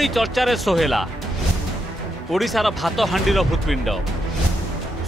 ପୁଣି ଚର୍ଚ୍ଚାରେ ସୋହେଲା ଓଡ଼ିଶାର ଭାତ ହାଣ୍ଡିର ହୃତ୍ପିଣ୍ଡ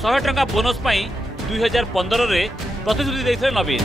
ଶହେ ଟଙ୍କା ବୋନସ୍ ପାଇଁ ଦୁଇ ହଜାର ପନ୍ଦରରେ ପ୍ରତିଶ୍ରୁତି ଦେଇଥିଲେ ନବୀନ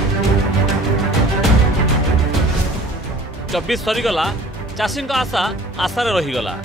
ଚବିଶ ସରିଗଲା ଚାଷୀଙ୍କ ଆଶା ଆଶାରେ ରହିଗଲା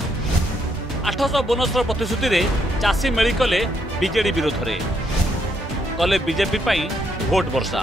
ଆଠଶହ ବୋନସ୍ର ପ୍ରତିଶ୍ରୁତିରେ ଚାଷୀ ମେଳିକଲେ ବିଜେଡି ବିରୋଧରେ କଲେ ବିଜେପି ପାଇଁ ଭୋଟ ବର୍ଷା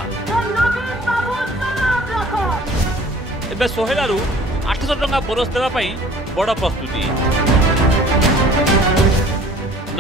ଏବେ ସୋହେଲାରୁ आठश टा बोरस देवाई बड़ प्रस्तुति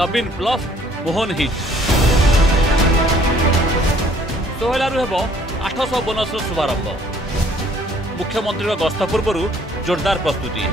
नवीन प्लस मोहन हिज सोहेलू हे आठश बोनस शुभारंभ मुख्यमंत्री गस्त पूर्व जोरदार प्रस्तुति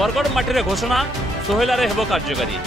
बरगढ़ मटी घोषणा सोहेल कार्यकारी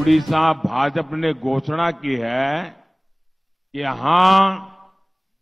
उड़ीसा भाजपा ने घोषणा की है कि यहां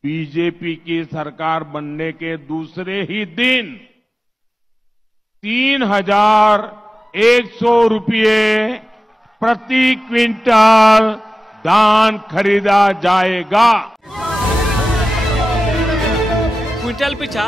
बीजेपी की सरकार बनने के दूसरे ही दिन तीन हजार एक सौ रूपये प्रति क्विंटल धान खरीदा जाएगा क्विंटल पिछा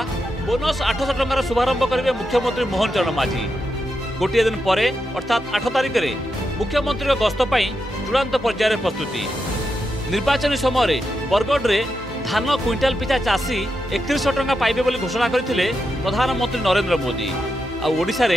बोनस आठश टकर शुभारंभ करेंगे मुख्यमंत्री मोहन चरण माझी गोटे दिन पर अर्थात आठ तारीख में मुख्यमंत्री गस्त चूड़ा पर्यायर प्रस्तुति निर्वाचन समय बरगढ़ ধান কুইন্টাল পিছা চাষী একত্রিশ টঙ্কা পাইবে বলে ঘোষণা করে প্রধানমন্ত্রী নরেন্দ্র মোদি আଓଡ଼ିଶାর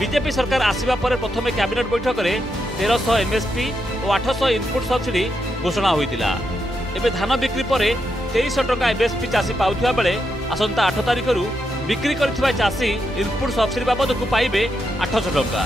বিজেপি সরকার আসবা পরে প্রথমে ক্যাবিনেট বৈঠকের তেরশ এমএসপি ও আঠশ ইনপুট সবসিডি ঘোষণা হয়েছিল এবে ধান বিক্রি পরে তেইশ টঙ্কা এমএসপি চাষী পাওয়া বেড়ে আসন্তা আঠ তারিখর বিক্রি করে চাষী ইনপুট সবসিডি বাবদকু পাইবে আঠশ টঙ্কা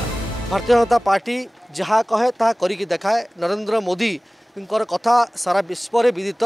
ভারতীয় জনতা পার্টি যা কহে তাহা করি দেখায় নরেন্দ্র মোদীঙ্কর কথা সারা বিশ্বরে বিদিত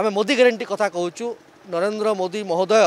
ଆମେ ମୋଦି ଗ୍ୟାରେଣ୍ଟି କଥା କହୁଛୁ ନରେନ୍ଦ୍ର ମୋଦି ମହୋଦୟ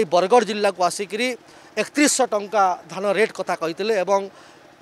ଏଇ ବରଗଡ଼ ଜିଲ୍ଲାକୁ ଆସିକରି ଏକତିରିଶଶହ ଟଙ୍କା ଧାନ ରେଟ୍ କଥା କହିଥିଲେ ଏବଂ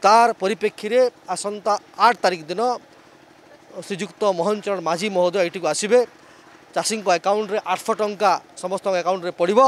ତାର ପରିପ୍ରେକ୍ଷୀରେ ଆସନ୍ତା ଆଠ ତାରିଖ ଦିନ ଶ୍ରୀଯୁକ୍ତ ମୋହନ ଚରଣ ମାଝୀ ମହୋଦୟ ଏଠିକୁ ଆସିବେ ଚାଷୀଙ୍କ ଆକାଉଣ୍ଟରେ ଆଠଶହ ଟଙ୍କା ସମସ୍ତଙ୍କ ଆକାଉଣ୍ଟରେ ପଡ଼ିବ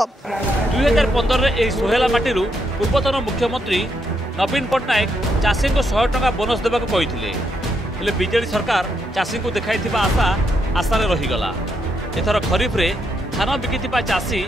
ଦୁଇ ହଜାର ପନ୍ଦରରେ ଏହି ସୋହେଲା ମାଟିରୁ ପୂର୍ବତନ ମୁଖ୍ୟମନ୍ତ୍ରୀ ନବୀନ ପଟ୍ଟନାୟକ ଚାଷୀଙ୍କୁ ଶହେ ଟଙ୍କା ବୋନସ୍ ଦେବାକୁ କହିଥିଲେ ହେଲେ ବିଜେଡ଼ି ସରକାର ଚାଷୀଙ୍କୁ ଦେଖାଇଥିବା ଆଶା ଆଶାରେ ରହିଗଲା ଏଥର ଖରିଫରେ ଧାନ ବିକିଥିବା ଚାଷୀ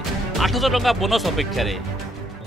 ଆଠଶହ ଟଙ୍କା ବୋନସ୍ ଅପେକ୍ଷାରେ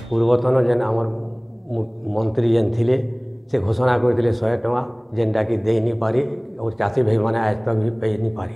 ପୂର୍ବତନ ଯେନ୍ ଆମର ମନ୍ତ୍ରୀ ଯେନ୍ ଥିଲେ ସେ ଘୋଷଣା କରିଥିଲେ ଶହେ ଟଙ୍କା ଯେନ୍ଟାକି ଦେଇନିପାରି ଓ ଚାଷୀ ଭାଇମାନେ ଆଜ ତକ୍ ବି ପାଇନିପାରି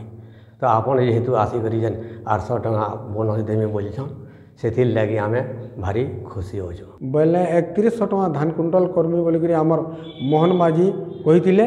ତ ଆପଣ ଯେହେତୁ ଆସିକରି ଯେନ୍ ଆଠଶହ ଟଙ୍କା ବୋନସ୍ ଦେମି ବୋଲିଛନ୍ ସେଥିର୍ଲାଗି ଆମେ ଭାରି ଖୁସି ଅଛୁ ବୋଇଲେ ଏକତିରିଶଶହ ଟଙ୍କା ଧାନ କୁଇଣ୍ଟାଲ କର୍ମି ବୋଲିକରି ଆମର ମୋହନ ମାଝୀ କହିଥିଲେ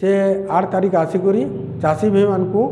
ସେ ଆଠ ତାରିଖ ଆସିକରି ଚାଷୀ ଭାଇମାନଙ୍କୁ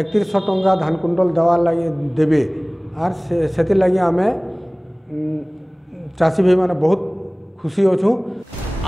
একত্রিশশো টঙ্কা ধান কুণ্ডল দেওয়ার লাগে দেবে আর সেতিরলাগি আমি চাষী ভাই মানে বহুত খুশি অছু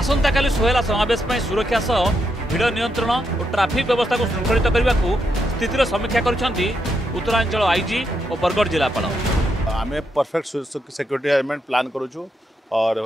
আসন্তকালি সোহেলা সমাবেশ সুরক্ষা সহ ভিড় নিয়ন্ত্রণ ও ট্রাফিক ব্যবস্থা শৃঙ্খলিত করা স্থিতির সমীক্ষা করছেন উত্তরাঞ্চল আইজি ও বরগড় জেলাপাল আমি পরফেক্ট সিক্যুরিটি আরেঞ্জমেন্ট প্লান করুছু और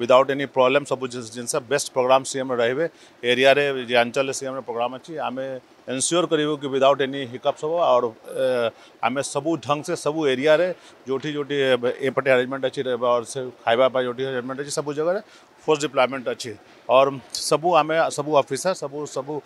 विदाउट एनी प्रोब्लेम सब जिन बेस्ट प्रोग्राम सी एम रहे एरिया रे अंचल सी एम प्रोग्राम अच्छी आम एनस्योर कर विदाउट एनी हिकअप्स हम और आम सब ढंग से सब एरिया जो जो एपटे आरेजमेंट अच्छी और से खाइबा जो अरेजमेंट अच्छी सब जगह फोर्स डिप्लॉयमेंट अच्छी और सबू आमे सबू ऑफिसर सबू सबू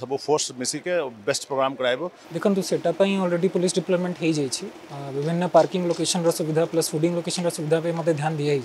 सबू फोर्स मिसिके बेस्ट प्रोग्राम कराइबो देखंतु सेटा पई ऑलरेडी पुलिस डिप्लॉयमेंट हे विभिन्न पार्किंग लोकेशन रो सुविधा प्लस फूडिंग लोकेशन रो सुविधा पे ध्यान दिया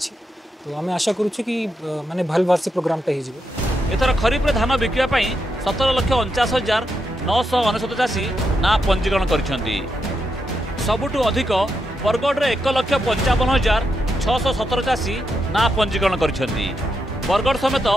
तो आमे आशा करू कि माने भल भार से प्रोग्राम टा हे जिवो एथर खरीफ धान बिकिया पई 17 लाख 49 हजार 999 चाषी ना पंजीकरण कर सबुटु अधिक बरगढ़ रे 1 लाख हजार ଛଅଶହ ସତର ଚାଷୀ ନାଁ ପଞ୍ଜୀକରଣ କରିଛନ୍ତି ବରଗଡ଼ ସମେତ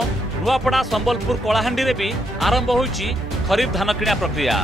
ନୂଆପଡ଼ା ସମ୍ବଲପୁର କଳାହାଣ୍ଡିରେ ବି ଆରମ୍ଭ ହୋଇଛି ଖରିଫ ଧାନ କିଣା ପ୍ରକ୍ରିୟା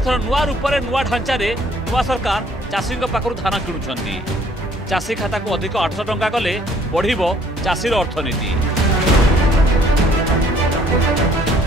ଏଥର ନୂଆ ରୂପରେ ନୂଆ ଢାଞ୍ଚାରେ ନୂଆ ସରକାର ଚାଷୀଙ୍କ ପାଖରୁ ଧାନ କିଣୁଛନ୍ତି ଚାଷୀ ଖାତାକୁ ଅଧିକ ଆଠଶହ ଟଙ୍କା କଲେ ବଢ଼ିବ ଚାଷୀର ଅର୍ଥନୀତି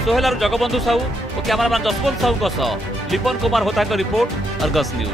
ସୋହେଲାରୁ ଜଗବନ୍ଧୁ ସାହୁ ଓ କ୍ୟାମେରାମ୍ୟାନ୍ ଯଶବନ୍ତ ସାହୁଙ୍କ ସହ ଲିପନ୍ କୁମାର ହୋତାଙ୍କ ରିପୋର୍ଟ ଅର୍ଗସ୍ ନ୍ୟୁଜ୍